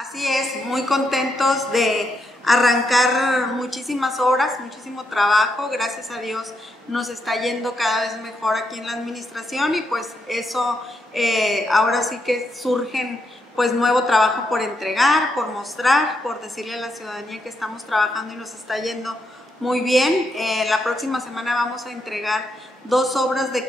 Así es, muy contentos de arrancar muchísimas obras, muchísimo trabajo, gracias a Dios nos está yendo cada vez mejor aquí en la administración y pues eso eh, ahora sí que surgen pues nuevo trabajo por entregar, por mostrar, por decirle a la ciudadanía que estamos trabajando y nos está yendo muy bien. Eh, la próxima semana vamos a entregar dos obras de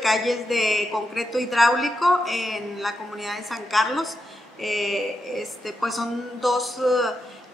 calles de concreto hidráulico en la comunidad de San Carlos. Eh, este, pues son dos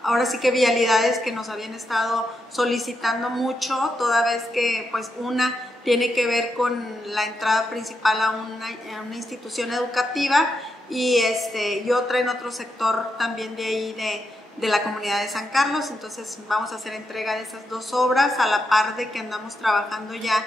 ahora sí que vialidades que nos habían estado solicitando mucho, toda vez que pues una tiene que ver con la entrada principal a una, una institución educativa y, este, y otra en otro sector también de ahí de, de la comunidad de San Carlos. Entonces vamos a hacer entrega de esas dos obras a la par de que andamos trabajando ya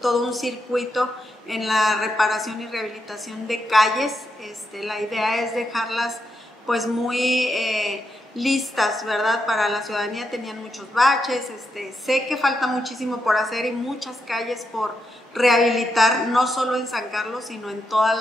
todo un circuito en la reparación y rehabilitación de calles. Este, la idea es dejarlas pues muy eh, listas, ¿verdad? Para la ciudadanía tenían muchos baches, este, sé que falta muchísimo por hacer y muchas calles por rehabilitar, no solo en San Carlos, sino en todas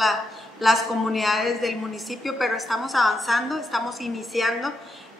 las comunidades del municipio, pero estamos avanzando, estamos iniciando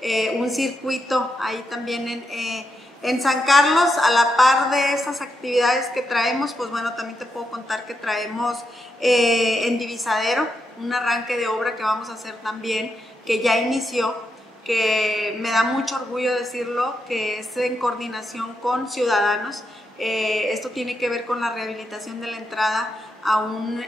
eh, un circuito ahí también en, eh, en San Carlos, a la par de esas actividades que traemos, pues bueno, también te puedo contar que traemos en Divisadero un arranque de obra que vamos a hacer también, que ya inició, que me da mucho orgullo decirlo, que es en coordinación con ciudadanos. Eh, esto tiene que ver con la rehabilitación de la entrada a un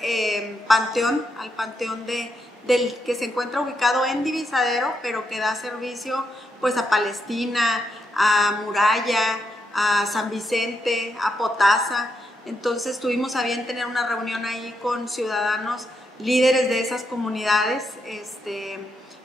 eh, panteón, al panteón de, del que se encuentra ubicado en Divisadero, pero que da servicio pues a Palestina, a Muralla, a San Vicente, a Potasa. Entonces tuvimos a bien tener una reunión ahí con ciudadanos, líderes de esas comunidades, este,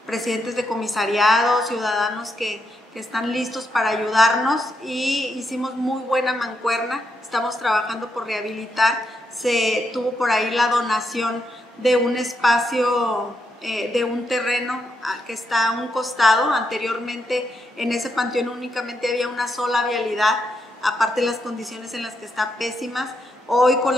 presidentes de comisariados, ciudadanos que, están listos para ayudarnos. Y hicimos muy buena mancuerna, estamos trabajando por rehabilitar, se tuvo por ahí la donación de un espacio, eh, de un terreno que está a un costado, anteriormente en ese panteón únicamente había una sola vialidad, aparte de las condiciones en las que está pésimas, hoy con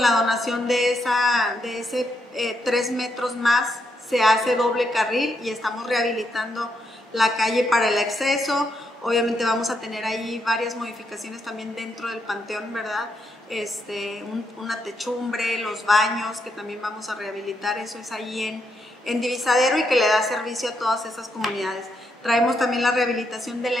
la donación de, esa, de ese eh, tres metros más se hace doble carril y estamos rehabilitando la calle para el acceso. Obviamente vamos a tener ahí varias modificaciones también dentro del panteón, ¿verdad? Este, una techumbre, los baños que también vamos a rehabilitar, eso es ahí en, en Divisadero y que le da servicio a todas esas comunidades. Traemos también la rehabilitación de la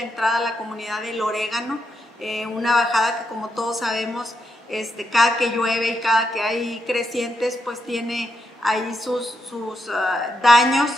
entrada a la comunidad del Orégano, eh, una bajada que como todos sabemos, este, cada que llueve y cada que hay crecientes, pues tiene ahí sus, sus ah, daños.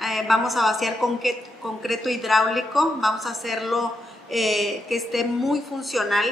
Eh, vamos a vaciar con concreto hidráulico, vamos a hacerlo eh, que esté muy funcional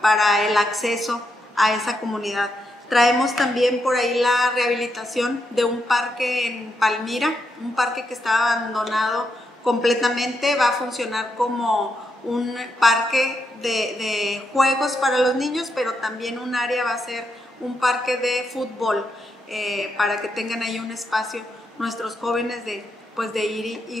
para el acceso a esa comunidad. Traemos también por ahí la rehabilitación de un parque en Palmira, un parque que está abandonado completamente, va a funcionar como un parque de, juegos para los niños, pero también un área va a ser un parque de fútbol. Eh, para que tengan ahí un espacio nuestros jóvenes de, pues de ir y,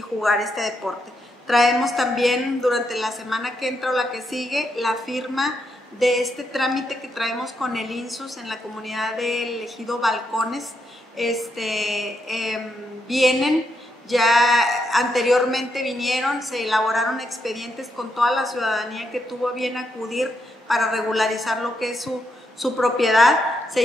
jugar este deporte. Traemos también durante la semana que entra o la que sigue la firma de este trámite que traemos con el INSUS en la comunidad del ejido Balcones. Este, em, vienen, ya anteriormente vinieron, se elaboraron expedientes con toda la ciudadanía que tuvo bien acudir para regularizar lo que es su su propiedad, se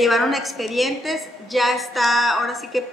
llevaron expedientes, ya está ahora sí que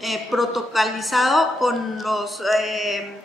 eh, protocolizado con los eh,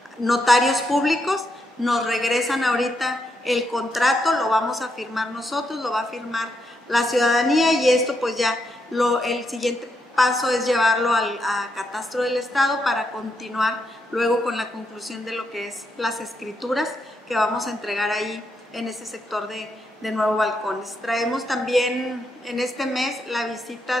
notarios públicos, nos regresan ahorita el contrato, lo vamos a firmar nosotros, lo va a firmar la ciudadanía y esto pues ya lo, el siguiente paso es llevarlo al catastro del estado para continuar luego con la conclusión de lo que es las escrituras que vamos a entregar ahí en ese sector de, de Nuevo Balcones. Traemos también en este mes la visita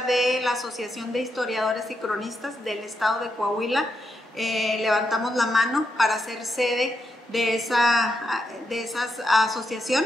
de la Asociación de Historiadores y Cronistas del Estado de Coahuila. Eh, levantamos la mano para ser sede de esa, de esa asociación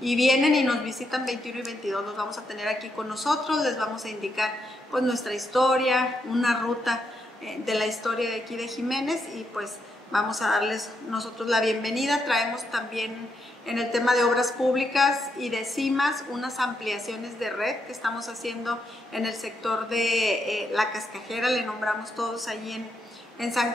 y vienen y nos visitan 21 y 22. Los vamos a tener aquí con nosotros, les vamos a indicar pues nuestra historia, una ruta eh, de la historia de aquí de Jiménez y pues vamos a darles nosotros la bienvenida. Traemos también en el tema de obras públicas y de CIMAS unas ampliaciones de red que estamos haciendo en el sector de eh, la cascajera, le nombramos todos allí en, en San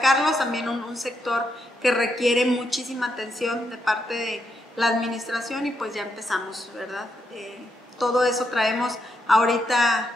Carlos, también un, sector que requiere muchísima atención de parte de la administración y pues ya empezamos, ¿verdad? Eh, todo eso traemos ahorita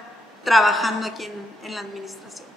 trabajando aquí en la administración.